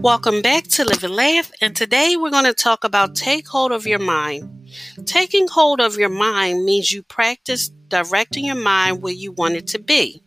Welcome back to Live and Laugh, and today we're going to talk about take hold of your mind. Taking hold of your mind means you practice directing your mind where you want it to be.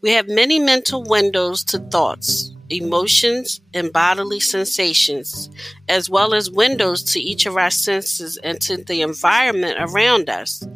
We have many mental windows to thoughts, emotions, and bodily sensations, as well as windows to each of our senses and to the environment around us.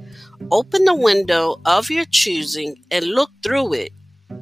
Open the window of your choosing and look through it,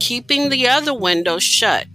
keeping the other window shut.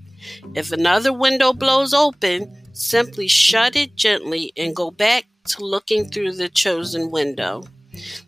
If another window blows open, simply shut it gently and go back to looking through the chosen window.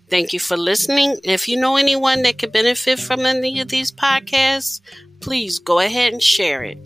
Thank you for listening. If you know anyone that could benefit from any of these podcasts, please go ahead and share it.